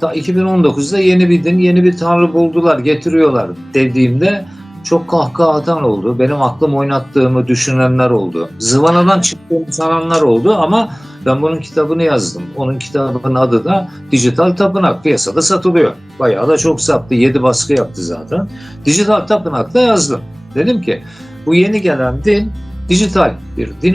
Ta 2019'da yeni bir din, yeni bir tanrı buldular, getiriyorlar dediğimde çok kahkaha atan oldu. Benim aklım oynattığımı düşünenler oldu. Zıvanadan çıktığımı sananlar oldu ama ben bunun kitabını yazdım. Onun kitabının adı da Dijital Tapınak. Piyasada satılıyor. Bayağı da çok sattı. 7 baskı yaptı zaten. Dijital Tapınak'ta yazdım. Dedim ki bu yeni gelen din dijital bir din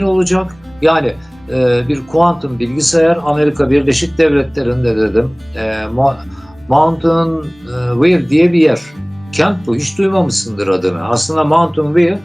olacak. Yani e, bir kuantum bilgisayar Amerika Birleşik Devletleri'nde dedim. E, Mo- Mountain View diye bir yer. Kent bu. Hiç duymamışsındır adını. Aslında Mountain View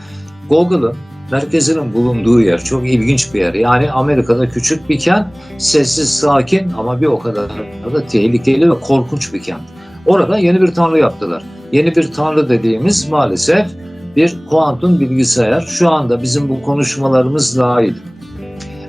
Google'ın merkezinin bulunduğu yer. Çok ilginç bir yer. Yani Amerika'da küçük bir kent. Sessiz, sakin ama bir o kadar da tehlikeli ve korkunç bir kent. Orada yeni bir tanrı yaptılar. Yeni bir tanrı dediğimiz maalesef bir kuantum bilgisayar. Şu anda bizim bu konuşmalarımız dahil.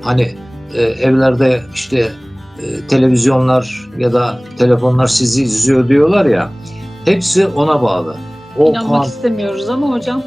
Hani e, evlerde işte e, televizyonlar ya da telefonlar sizi izliyor diyorlar ya. Hepsi ona bağlı. O İnanmak kuant- istemiyoruz ama hocam.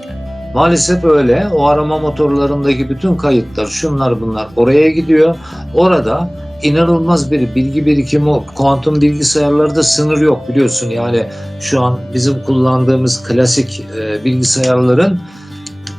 Maalesef öyle. O arama motorlarındaki bütün kayıtlar, şunlar bunlar oraya gidiyor. Orada inanılmaz bir bilgi birikimi, kuantum bilgisayarlarda sınır yok biliyorsun. Yani şu an bizim kullandığımız klasik e, bilgisayarların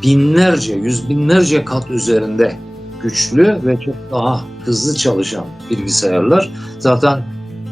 binlerce, yüz binlerce kat üzerinde güçlü ve çok daha hızlı çalışan bilgisayarlar. Zaten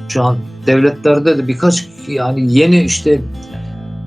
şu an devletlerde de birkaç yani yeni işte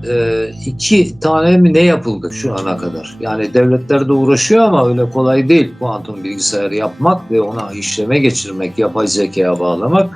e, iki tane mi ne yapıldı şu ana kadar? Yani devletler de uğraşıyor ama öyle kolay değil kuantum bilgisayarı yapmak ve ona işleme geçirmek, yapay zekaya bağlamak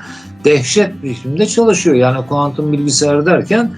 dehşet bir biçimde çalışıyor. Yani kuantum bilgisayar derken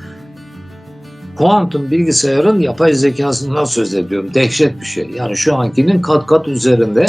kuantum bilgisayarın yapay zekasından söz ediyorum. Dehşet bir şey. Yani şu ankinin kat kat üzerinde.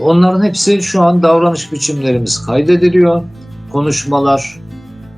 Onların hepsi şu an davranış biçimlerimiz kaydediliyor. Konuşmalar,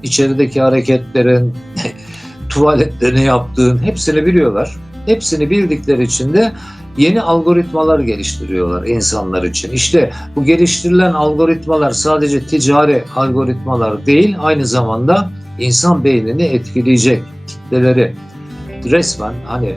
içerideki hareketlerin, tuvaletlerini yaptığın hepsini biliyorlar. Hepsini bildikleri için de yeni algoritmalar geliştiriyorlar insanlar için. İşte bu geliştirilen algoritmalar sadece ticari algoritmalar değil, aynı zamanda insan beynini etkileyecek kitleleri resmen hani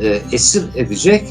e, esir edecek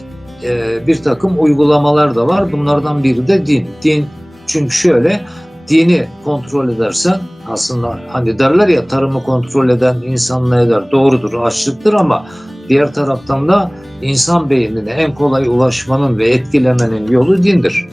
e, bir takım uygulamalar da var. Bunlardan biri de din. Din çünkü şöyle dini kontrol edersen aslında hani derler ya tarımı kontrol eden insan ne eder? Doğrudur, açlıktır ama diğer taraftan da insan beynine en kolay ulaşmanın ve etkilemenin yolu dindir.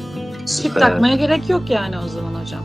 Çip Ee, takmaya gerek yok yani o zaman hocam.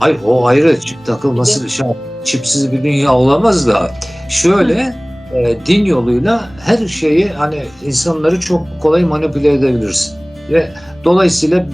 Hayır o ayrı çip takılması şey, çipsiz bir dünya olamaz da şöyle e, din yoluyla her şeyi hani insanları çok kolay manipüle edebilirsin ve dolayısıyla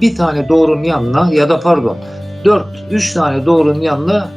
bir tane doğrunun yanına ya da pardon dört üç tane doğrunun yanına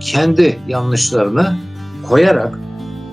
kendi yanlışlarını koyarak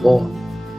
o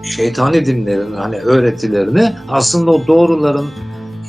şeytani dinlerin hani öğretilerini aslında o doğruların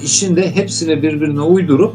içinde hepsini birbirine uydurup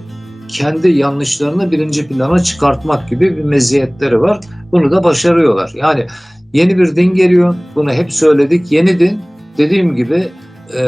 kendi yanlışlarını birinci plana çıkartmak gibi bir meziyetleri var. Bunu da başarıyorlar. Yani yeni bir din geliyor. Bunu hep söyledik. Yeni din dediğim gibi e,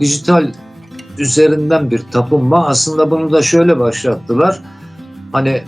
dijital üzerinden bir tapınma. Aslında bunu da şöyle başlattılar. Hani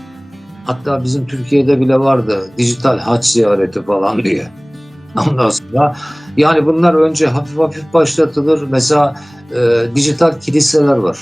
hatta bizim Türkiye'de bile vardı dijital haç ziyareti falan diye. Ondan sonra yani bunlar önce hafif hafif başlatılır. Mesela e, dijital kiliseler var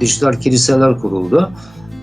dijital kiliseler kuruldu.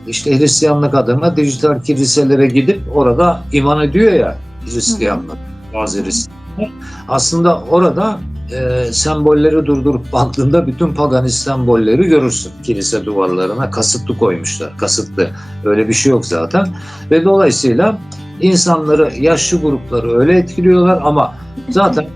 İşte Hristiyanlık adına dijital kiliselere gidip orada iman ediyor ya Hristiyanlık, bazı Hristiyanlar. Aslında orada e, sembolleri durdurup baktığında bütün paganist sembolleri görürsün. Kilise duvarlarına kasıtlı koymuşlar. Kasıtlı. Öyle bir şey yok zaten. Ve dolayısıyla insanları, yaşlı grupları öyle etkiliyorlar ama zaten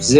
Z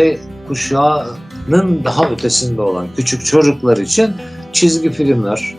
kuşağının daha ötesinde olan küçük çocuklar için çizgi filmler,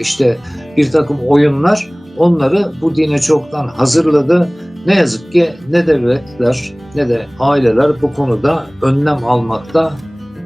işte bir takım oyunlar onları bu dine çoktan hazırladı. Ne yazık ki ne devletler ne de aileler bu konuda önlem almakta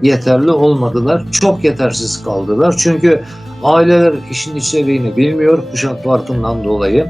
yeterli olmadılar. Çok yetersiz kaldılar. Çünkü aileler işin içeriğini bilmiyor kuşak farkından dolayı.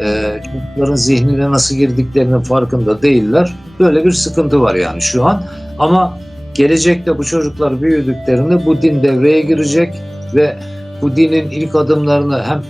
E, çocukların zihnine nasıl girdiklerinin farkında değiller. Böyle bir sıkıntı var yani şu an. Ama gelecekte bu çocuklar büyüdüklerinde bu din devreye girecek ve bu dinin ilk adımlarını hem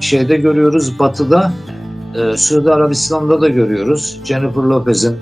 şeyde görüyoruz batıda e, Suudi Arabistan'da da görüyoruz. Jennifer Lopez'in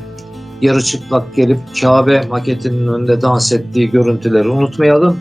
yarı çıplak gelip Kabe maketinin önünde dans ettiği görüntüleri unutmayalım.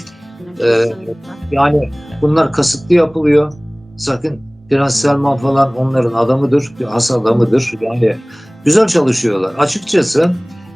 Kesinlikle. Yani bunlar kasıtlı yapılıyor. Sakın Prens Selman falan onların adamıdır, bir has adamıdır. Yani güzel çalışıyorlar. Açıkçası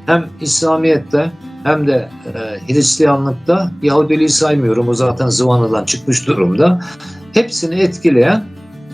hem İslamiyet'te hem de e, Hristiyanlıkta Yahudiliği saymıyorum. O zaten zıvanadan çıkmış durumda. Hepsini etkileyen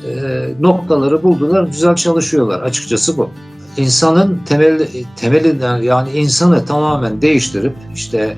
e, noktaları buldular. Güzel çalışıyorlar. Açıkçası bu. İnsanın temel, temelinden yani insanı tamamen değiştirip işte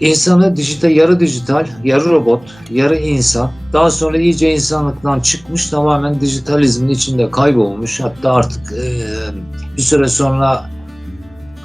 İnsanı dijital, yarı dijital, yarı robot, yarı insan. Daha sonra iyice insanlıktan çıkmış, tamamen dijitalizmin içinde kaybolmuş. Hatta artık e, bir süre sonra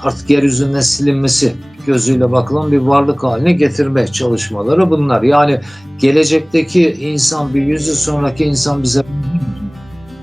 artık yeryüzünden silinmesi gözüyle bakılan bir varlık haline getirme çalışmaları bunlar. Yani gelecekteki insan bir yüz yıl sonraki insan bize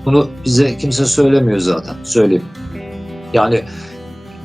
bunu bize kimse söylemiyor zaten. Söyleyeyim. Yani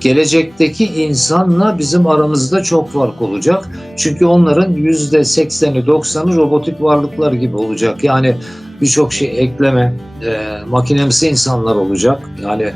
gelecekteki insanla bizim aramızda çok fark olacak. Çünkü onların yüzde sekseni, doksanı robotik varlıklar gibi olacak. Yani birçok şey ekleme, e, makinemsi insanlar olacak. Yani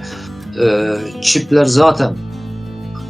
e, çipler zaten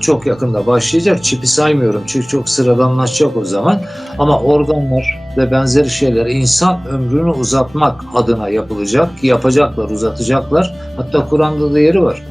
çok yakında başlayacak. Çipi saymıyorum çünkü çok sıradanlaşacak o zaman. Ama organlar ve benzeri şeyler insan ömrünü uzatmak adına yapılacak. Yapacaklar, uzatacaklar. Hatta Kur'an'da da yeri var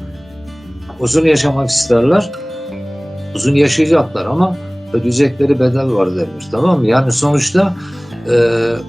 uzun yaşamak isterler. Uzun yaşayacaklar ama ödeyecekleri bedel var denir. Tamam mı? Yani sonuçta e,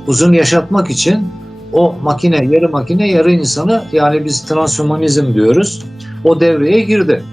uzun yaşatmak için o makine, yarı makine, yarı insanı yani biz transhumanizm diyoruz. O devreye girdi.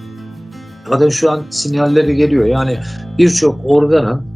Zaten şu an sinyalleri geliyor. Yani birçok organın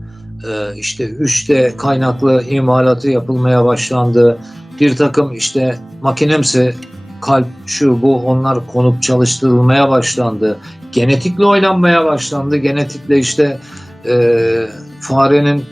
e, işte 3D kaynaklı imalatı yapılmaya başlandı. Bir takım işte makinemsi kalp şu bu onlar konup çalıştırılmaya başlandı. Genetikle oynanmaya başlandı. Genetikle işte e, farenin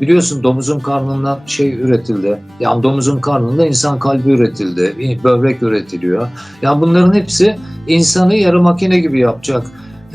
biliyorsun domuzun karnından şey üretildi. Yani domuzun karnında insan kalbi üretildi. Böbrek üretiliyor. Yani bunların hepsi insanı yarı makine gibi yapacak.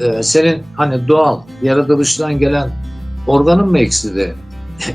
E, senin hani doğal yaratılıştan gelen organın mı eksildi?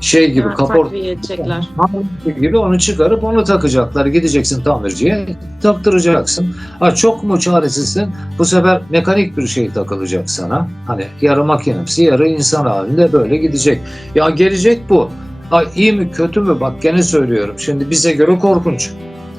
şey gibi Ha, kapor takviye edecekler. Tamirci gibi onu çıkarıp onu takacaklar. Gideceksin tamirciye taktıracaksın. Ha çok mu çaresizsin? Bu sefer mekanik bir şey takılacak sana. Hani yarı makinemsi yarı insan halinde böyle gidecek. Ya gelecek bu. Ha iyi mi kötü mü? Bak gene söylüyorum. Şimdi bize göre korkunç.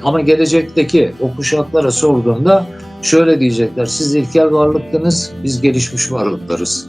Ama gelecekteki o kuşaklara sorduğunda şöyle diyecekler. Siz ilkel varlıktınız, biz gelişmiş varlıklarız.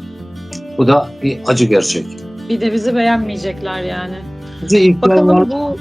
Bu da bir acı gerçek. Bir de bizi beğenmeyecekler yani. Bizi ilkel Bakalım varlıklar. bu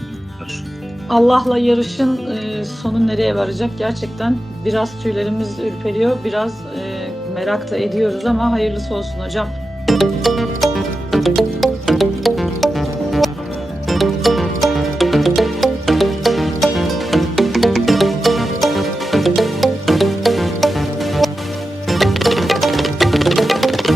Allah'la yarışın e, sonu nereye varacak? Gerçekten biraz tüylerimiz ürperiyor, biraz e, merak da ediyoruz ama hayırlısı olsun hocam.